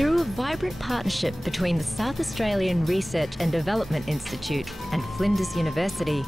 Through a vibrant partnership between the South Australian Research and Development Institute and Flinders University,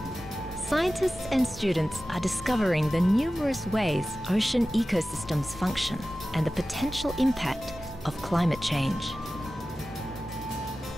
scientists and students are discovering the numerous ways ocean ecosystems function and the potential impact of climate change.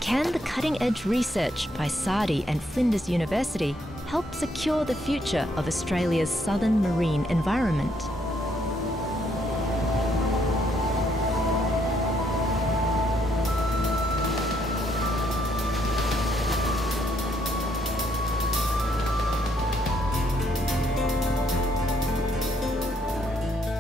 Can the cutting edge research by SARDI and Flinders University help secure the future of Australia's southern marine environment?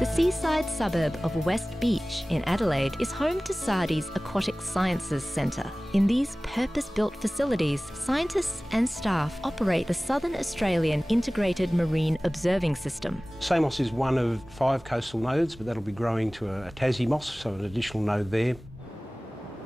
The seaside suburb of West Beach in Adelaide is home to SARDI's Aquatic Sciences Centre. In these purpose built facilities, scientists and staff operate the Southern Australian Integrated Marine Observing System. SAIMOS is one of five coastal nodes, but that'll be growing to a, a TASIMOS, so an additional node there.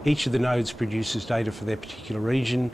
Each of the nodes produces data for their particular region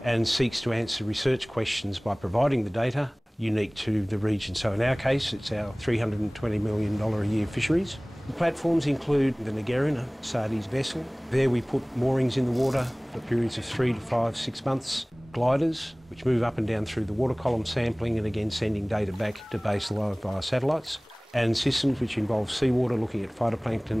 and seeks to answer research questions by providing the data unique to the region. So in our case, it's our $320 million a year fisheries. The platforms include the Ngerin, SARDI's vessel. There we put moorings in the water for periods of three to five, six months. Gliders, which move up and down through the water column sampling and again sending data back to base low via satellites. And systems which involve seawater, looking at phytoplankton,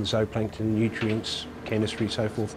zooplankton, nutrients, chemistry, so forth.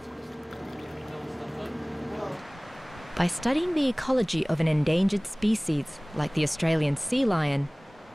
By studying the ecology of an endangered species like the Australian sea lion,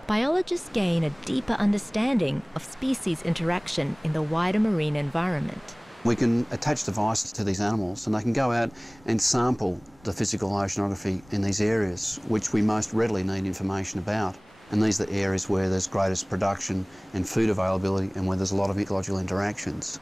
biologists gain a deeper understanding of species interaction in the wider marine environment. We can attach devices to these animals and they can go out and sample the physical oceanography in these areas which we most readily need information about. And these are the areas where there's greatest production and food availability and where there's a lot of ecological interactions.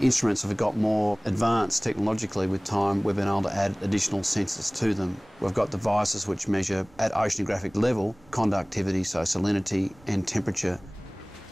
Instruments have got more advanced technologically with time. We've been able to add additional sensors to them. We've got devices which measure at oceanographic level conductivity, so salinity and temperature.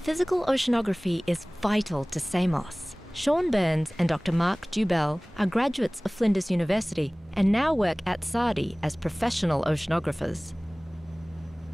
Physical oceanography is vital to SAIMOS. Sean Burns and Dr. Mark Doubell are graduates of Flinders University and now work at SARDI as professional oceanographers.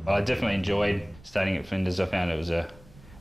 I definitely enjoyed studying at Flinders. I found it was a,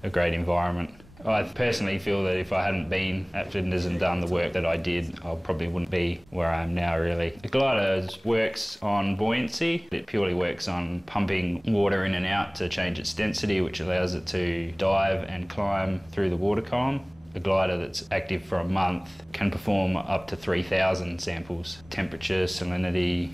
a great environment. I personally feel that if I hadn't been at Flinders and done the work that I did, I probably wouldn't be where I am now, really. The glider works on buoyancy. It purely works on pumping water in and out to change its density, which allows it to dive and climb through the water column. A glider that's active for a month can perform up to 3,000 samples. Temperature, salinity,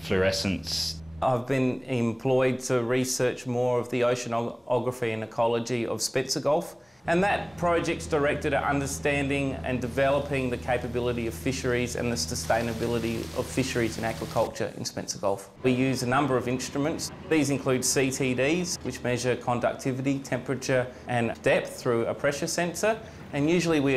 fluorescence, I've been employed to research more of the oceanography and ecology of Spencer Gulf. And that project's directed at understanding and developing the capability of fisheries and the sustainability of fisheries and aquaculture in Spencer Gulf. We use a number of instruments. These include CTDs, which measure conductivity, temperature and depth through a pressure sensor. And usually we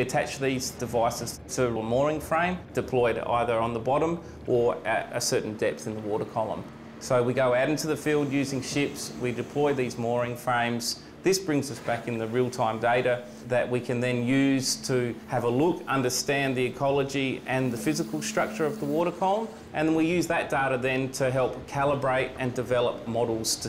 attach these devices to a mooring frame, deployed either on the bottom or at a certain depth in the water column. So we go out into the field using ships, we deploy these mooring frames, this brings us back in the real-time data that we can then use to have a look, understand the ecology and the physical structure of the water column, and then we use that data then to help calibrate and develop models to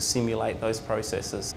simulate those processes.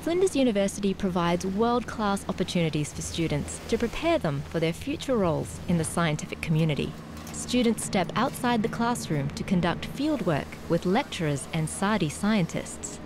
Flinders University provides world-class opportunities for students to prepare them for their future roles in the scientific community. Students step outside the classroom to conduct fieldwork with lecturers and SARDI scientists.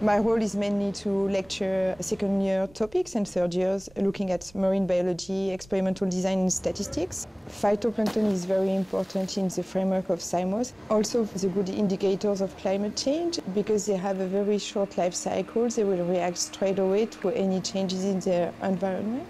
My role is mainly to lecture second year topics and third years looking at marine biology, experimental design and statistics. Phytoplankton is very important in the framework of SAIMOS. Also the good indicators of climate change because they have a very short life cycle. They will react straight away to any changes in their environment.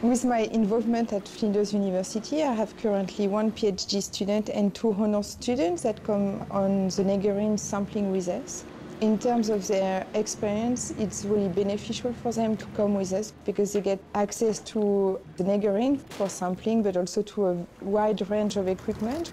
With my involvement at Flinders University, I have currently one PhD student and two honor students that come on the Ngerin sampling with us. In terms of their experience, it's really beneficial for them to come with us because they get access to the Ngerin for sampling, but also to a wide range of equipment.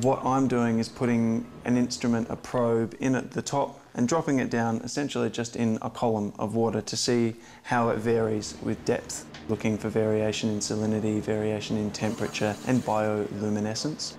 What I'm doing is putting an instrument, a probe, in at the top and dropping it down essentially just in a column of water to see how it varies with depth, looking for variation in salinity, variation in temperature and bioluminescence.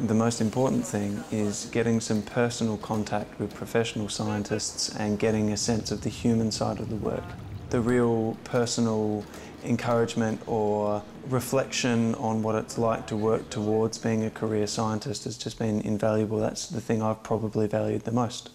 The most important thing is getting some personal contact with professional scientists and getting a sense of the human side of the work. the real personal encouragement or reflection on what it's like to work towards being a career scientist has just been invaluable. That's the thing I've probably valued the most.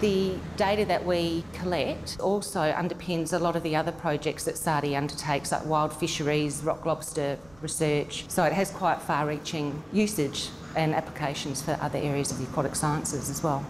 The data that we collect also underpins a lot of the other projects that SARDI undertakes, like wild fisheries, rock lobster research. So it has quite far reaching usage and applications for other areas of the aquatic sciences as well.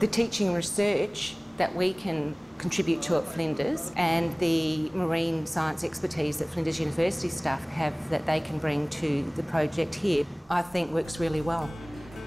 The teaching research that we can contribute to at Flinders and the marine science expertise that Flinders University staff have that they can bring to the project here, I think works really well.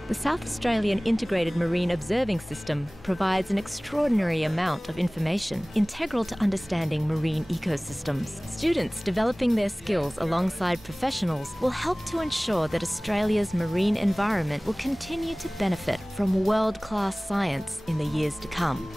The South Australian Integrated Marine Observing System provides an extraordinary amount of information integral to understanding marine ecosystems. Students developing their skills alongside professionals will help to ensure that Australia's marine environment will continue to benefit from world-class science in the years to come.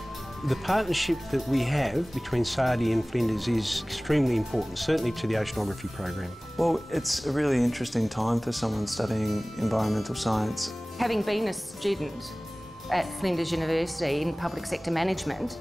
The partnership that we have between SARDI and Flinders is extremely important, certainly to the oceanography program. Well, it's a really interesting time for someone studying environmental science. Having been a student at Flinders University in public sector management,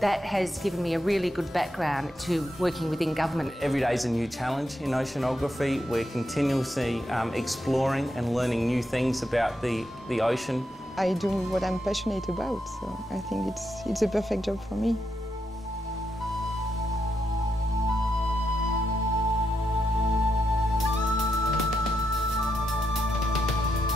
that has given me a really good background to working within government. Every day is a new challenge in oceanography. We're continuously um, exploring and learning new things about the, the ocean. I do what I'm passionate about, so I think it's, it's a perfect job for me.